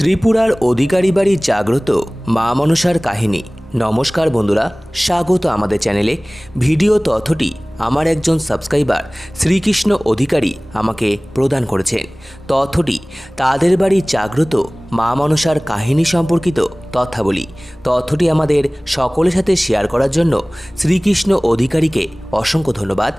ত্রিপুরার অধিকারী বাড়ি জাগ্রত মা মনসার কাহিনী। নমস্কার বন্ধুরা, স্বাগত আমাদের চ্যানেলে। ভিডিও তথ্যটি আমার একজন সাবস্ক্রাইবার শ্রীকৃষ্ণ অধিকারী আমাকে প্রদান করেছেন। তথ্যটি তাদের বাড়ি জাগ্রত মা মনসার কাহিনী সম্পর্কিত তথ্যাবলী। তথ্যটি আমাদের সকলের সাথে শেয়ার করার জন্য শ্রীকৃষ্ণ অধিকারীকে অসংখ্য ধন্যবাদ।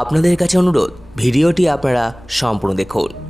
আপনাদের কাছে অনুরোধ, ভিডিওটি আপনারা সম্পূর্ণ দেখুন।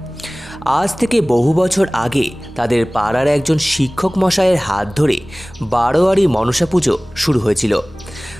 আজ থেকে বহু বছর আগে তাদের পাড়ার একজন শিক্ষক মশায়ের হাত ধরে বারোয়ারি মনসা পুজো শুরু হয়েছিল।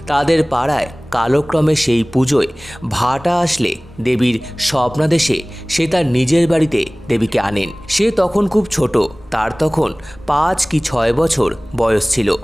তাদের পাড়ায় কালক্রমে সেই পুজোয় ভাটা আসলে দেবীর স্বপ্নাদেশে সে তার নিজের বাড়িতে দেবীকে আনেন। সে তখন খুব ছোট, তার তখন পাঁচ কি ছয় বছর বয়স ছিল।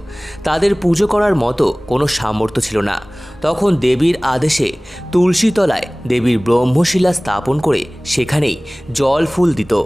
তাদের পুজো করার মতো কোনো সামর্থ্য ছিল না। তখন দেবীর আদেশে তুলসীতলায় দেবীর ব্রহ্মশিলা স্থাপন করে সেখানেই জল ফুল দিত।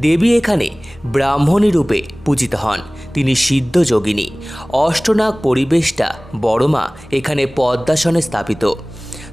দেবী এখানে ব্রাহ্মণী রূপে পূজিত হন। তিনি সিদ্ধ যোগিনী। অষ্টনাগ পরিবেশটা বড়মা এখানে পদ্মাসনে স্থাপিত।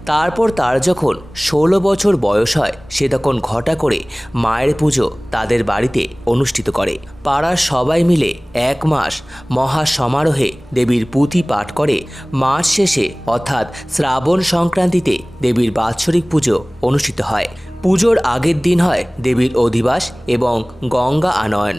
তারপর তার যখন ষোলো বছর বয়স হয়, সে তখন ঘটা করে মায়ের পুজো তাদের বাড়িতে অনুষ্ঠিত করে। পাড়ার সবাই মিলে এক মাস মহা সমারোহে দেবীর পুঁথি পাঠ করে। মাস শেষে অর্থাৎ শ্রাবণ সংক্রান্তিতে দেবীর বাৎসরিক পুজো অনুষ্ঠিত হয়। পুজোর আগের দিন হয় দেবীর অধিবাস এবং গঙ্গা আনয়ন।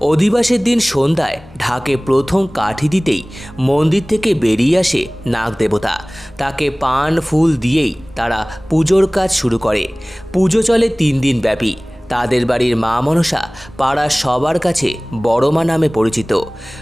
অধিবাসের দিন সন্ধ্যায় ঢাকে প্রথম কাঠি দিতেই মন্দির থেকে বেরিয়ে আসে নাগদেবতা। তাকে পান ফুল দিয়েই তারা পুজোর কাজ শুরু করে। পুজো চলে তিন দিন ব্যাপী। তাদের বাড়ির মা মনসা পাড়ার সবার কাছে বড়মা নামে পরিচিত।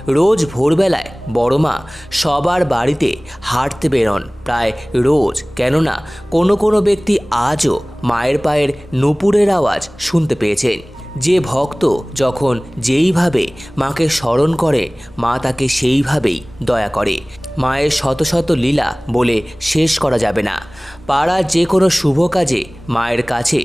রোজ ভোরবেলায় বড়মা সবার বাড়িতে হাঁটতে বেরোন প্রায় রোজ, কেননা কোনো কোনো ব্যক্তি আজও মায়ের পায়ের নুপুরের আওয়াজ শুনতে পেয়েছেন। যে ভক্ত যখন যেইভাবে মাকে স্মরণ করে, মা তাকে সেইভাবেই দয়া করে। মায়ের শত শত লীলা বলে শেষ করা যাবে না। পাড়ার যে কোনো শুভ কাজে মায়ের কাছে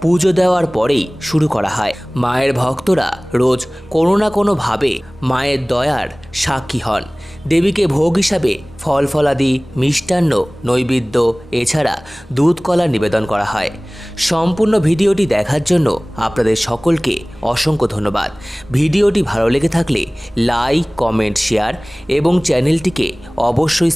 পুজো দেওয়ার পরেই শুরু করা হয়। মায়ের ভক্তরা রোজ কোনো না কোনোভাবে মায়ের দয়ার সাক্ষী হন। দেবীকে ভোগ হিসাবে ফল ফলাদি, মিষ্টান্ন, নৈবেদ্য এছাড়া দুধ কলা নিবেদন করা হয়। সম্পূর্ণ ভিডিওটি দেখার জন্য আপনাদের সকলকে অসংখ্য ধন্যবাদ। ভিডিওটি ভালো লেগে থাকলে লাইক, কমেন্ট, শেয়ার এবং চ্যানেলটিকে অবশ্যই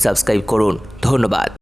সাবস্ক্রাইব করুন। ধন্যবাদ।